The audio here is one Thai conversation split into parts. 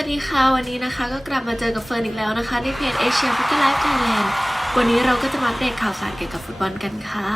วัสดีค่ะ วันนี้นะคะก็กลับมาเจอกับเฟิร์นอีกแล้วนะคะ ในเพจเอเชียฟุตบอลไลฟ์ไทยแลนด์วันนี้เราก็จะมาเดตข่าวสารเกี่ยวกับฟุตบอลกันค่ะ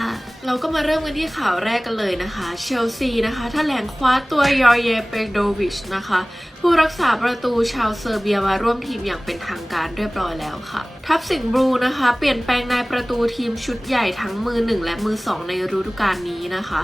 เราก็มาเริ่มกันที่ข่าวแรกกันเลยนะคะ เชลซีนะคะแถลงคว้าตัวยอร์เยเปโดวิชนะคะ ผู้รักษาประตูชาวเซอร์เบียมาร่วมทีมอย่างเป็นทางการเรียบร้อยแล้วค่ะ ทัพสิงห์บลูนะคะ เปลี่ยนแปลงนายประตูทีมชุดใหญ่ทั้งมือหนึ่งและมือสองในฤดูกาลนี้นะคะ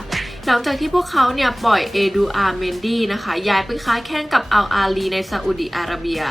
หลังจากที่พวกเขาเนี่ยปล่อยเอดูอาร์เมนดีนะคะ ย้ายไปค้าแข่งกับอัลอาลีในซาอุดีอาระเบีย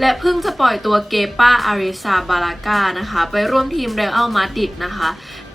และเพิ่งจะปล่อยตัวเกป้าอาริซาบาลากานะคะ ไปร่วมทีมเรอัลมาดริดนะคะ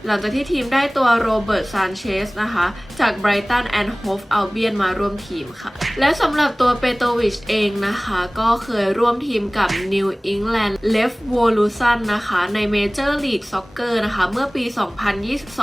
หลังจากที่ทีมได้ตัวโรเบิร์ตซานเชสนะคะ จากไบรตันแอนด์โฮฟอัลเบียนมาร่วมทีมค่ะ และสำหรับตัวเปโตวิชเองนะคะ ก็เคยร่วมทีมกับ New England l e f w o l u t i o n นะคะ ใน Major League Soccer นะคะ เมื่อปี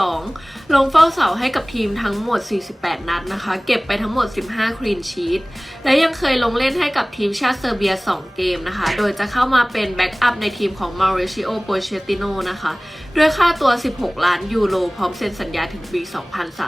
2022 ลงเฝ้าเสาให้กับทีมทั้งหมด 48 นัดนะคะ เก็บไปทั้งหมด 15 คลีนชีตและยังเคยลงเล่นให้กับทีมชาติเซอร์เบีย 2 เกมนะคะ โดยจะเข้ามาเป็นแบ็กอัพในทีมของมาริชิโอโปเชติโนนะคะ ด้วยค่าตัว 16ล้าน้านยูโรพร้อมเซ็นสัญญาถึงปี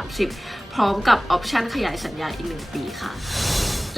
2030 พร้อมกับออปชันขยายสัญญาอีก 1 ปีค่ะ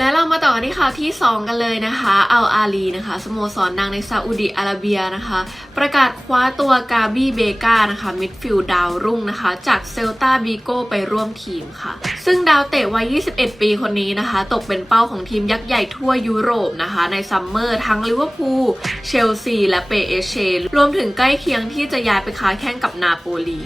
และเรามาต่อกันที่ข่าวที่ 2 กันเลยนะคะอัลอาลีนะคะสโมสรดังในซาอุดิอาระเบียนะคะ ประกาศคว้าตัวกาบี้เบกานะคะมิดฟิลด์ดาวรุ่งนะคะ จากเซลตาบีโกไปร่วมทีมค่ะ ซึ่งดาวเตะวัย 21 ปีคนนี้นะคะ ตกเป็นเป้าของทีมยักษ์ใหญ่ทั่วยุโรปนะคะ ในซัมเมอร์ทั้งลิเวอร์พูลเชลซีและเปเอเชรวมถึงใกล้เคียงที่จะย้ายไปค้าแข่งกับนาโปลี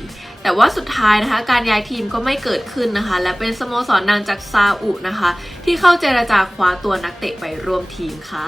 แต่ว่าสุดท้ายนะคะ การย้ายทีมก็ไม่เกิดขึ้นนะคะ และเป็นสโมสรดังจากซาอุนะคะ ที่เข้าเจรจะคว้าตัวนักเตะไปร่วมทีมค่ะ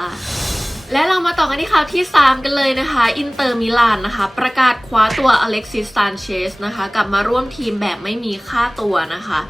และเรามาต่อกันที่ข่าวที่ 3 กันเลยนะคะ อินเตอร์มิลานนะคะ ประกาศคว้าตัวอเล็กซิสซานเชสนะคะ กลับมาร่วมทีมแบบไม่มีค่าตัวนะคะ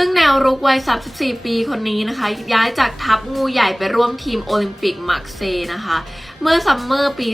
ซึ่งแนวรุกวัย 34 ปีคนนี้นะคะ ย้ายจากทัพงูใหญ่ไปร่วมทีมโอลิมปิกมาร์กเซนะคะ เมื่อซัมเมอร์ปี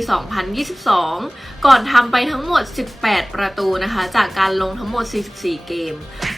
2022 ก่อนทำไปทั้งหมด 18 ประตูนะคะ จากการลงทั้งหมด 44 เกม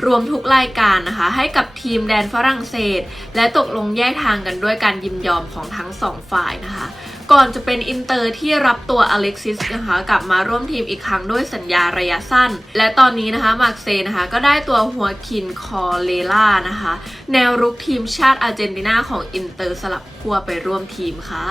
รวมทุกรายการนะคะ ให้กับทีมแดนฝรั่งเศส และตกลงแยกทางกันด้วยการยินยอมของทั้งสองฝ่ายนะคะ ก่อนจะเป็นอินเตอร์ที่รับตัวอเล็กซิสนะคะ กลับมาร่วมทีมอีกครั้งด้วยสัญญาระยะสั้น และตอนนี้นะคะมาร์เซนะคะ ก็ได้ตัวหัวคินคอเลล่านะคะ แนวรุกทีมชาติอาร์เจนตินาของอินเตอร์สลับขั้วไปร่วมทีมค่ะ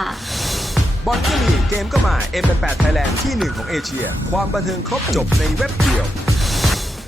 บอลก็มีเกมก็มา M88 Thailand ที่หนึ่งของเอเชีย ความบันเทิงครบจบในเว็บเดียว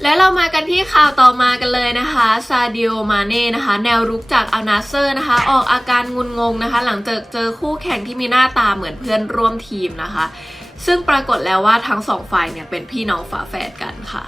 และเรามากันที่ข่าวต่อมากันเลยนะคะซาดิโอมาเน่นะคะ แนวรุกจากอัลนาเซอร์นะคะ ออกอาการงุนงงนะคะ หลังจากเจอคู่แข่งที่มีหน้าตาเหมือนเพื่อนร่วมทีมนะคะ ซึ่งปรากฏแล้วว่าทั้งสองฝ่ายเนี่ยเป็นพี่น้องฝาแฝดกันค่ะ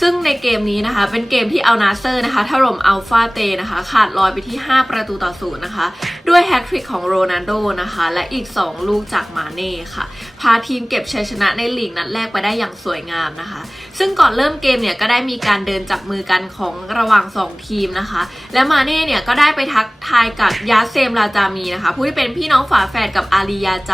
ซึ่งในเกมนี้นะคะ เป็นเกมที่เอัลนาเซอร์นะคะถล่มอัลฟาเตนะคะ ขาดลอยไปที่ 5 ประตูต่อศูนย์นะคะ ด้วยแฮตทริกของโรนัลโดนะคะ และอีก 2 ลูกจากมาเน่ค่ะ พาทีมเก็บชัยชนะในลีกนัดแรกไปได้อย่างสวยงามนะคะ ซึ่งก่อนเริ่มเกมเนี่ยก็ได้มีการเดินจับมือกันของระหว่าง 2 ทีมนะคะ และมาเน่เนี่ยก็ได้ไปทักทายกับยาเซมลาจามีนะคะ ผู้ที่เป็นพี่น้องฝาแฝดกับอาลียาจ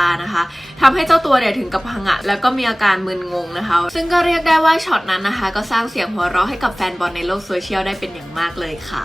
านะคะทำให้เจ้าตัวเนี่ยถึงกับพังอะแล้วก็มีอาการมึนงงนะคะ ซึ่งก็เรียกได้ว่าช็อตนั้นนะคะ ก็สร้างางเสียงหัวเราะให้กับแฟนบอลในโลกโซเชียลได้เป็นอย่างมากเลยค่ะ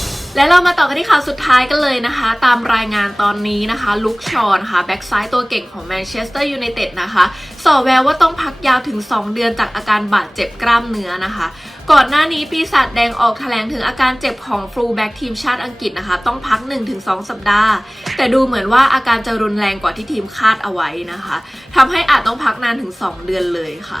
และเรามาต่อกันที่ข่าวสุดท้ายกันเลยนะคะ ตามรายงานตอนนี้นะคะลุกชอนค่ะแบ็กซ้ายตัวเก่งของแมนเชสเตอร์ยูไนเต็ดนะคะสอแววว่าต้องพักยาวถึง 2 เดือนจากอาการบาดเจ็บกล้ามเนื้อนะคะ ก่อนหน้านี้ปีศาจแดงออกแถลงถึงอาการเจ็บของฟลูแบ็กทีมชาติอังกฤษนะคะ ต้องพัก 1-2 สัปดาห์ แต่ดูเหมือนว่าอาการจะรุนแรงกว่าที่ทีมคาดเอาไว้นะคะทำให้อาจต้องพักนานถึง 2 เดือนเลยค่ะ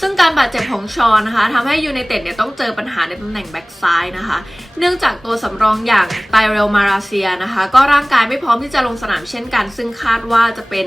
ซึ่งการบาดเจ็บของชอนนะคะทำให้ยูไนเต็ดเนี่ยต้องเจอปัญหาในตำแหน่งแบ็กซ้ายนะคะ เนื่องจากตัวสำรองอย่างไตเรลมาราเซียนะคะ ก็ร่างกายไม่พร้อมที่จะลงสนามเช่นกัน ซึ่งคาดว่าจะเป็น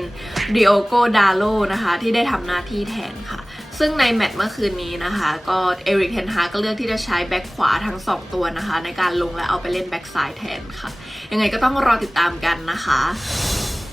ดิโอโกดาโลนะคะที่ได้ทำหน้าที่แทนค่ะ ซึ่งในแมตช์เมื่อคืนนี้นะคะ ก็เอริกเทนฮาก็เลือกที่จะใช้แบ็กขวาทั้ง 2 ตัวนะคะ ในการลงและเอาไปเล่นแบ็กซ้ายแทนค่ะ ยังไงก็ต้องรอติดตามกันนะคะ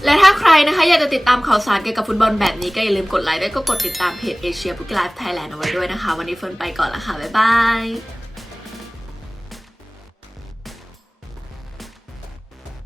และถ้าใครนะคะอยากจะติดตามข่าวสารเกี่ยวกับฟุตบอลแบบนี้ก็อย่าลืมกดไลค์และก็กดติดตามเพจเอเชียบุกไลฟ์ไทยแลนด์เอาไว้ด้วยนะคะ วันนี้เฟิร์นไปก่อนละค่ะ บ๊ายบาย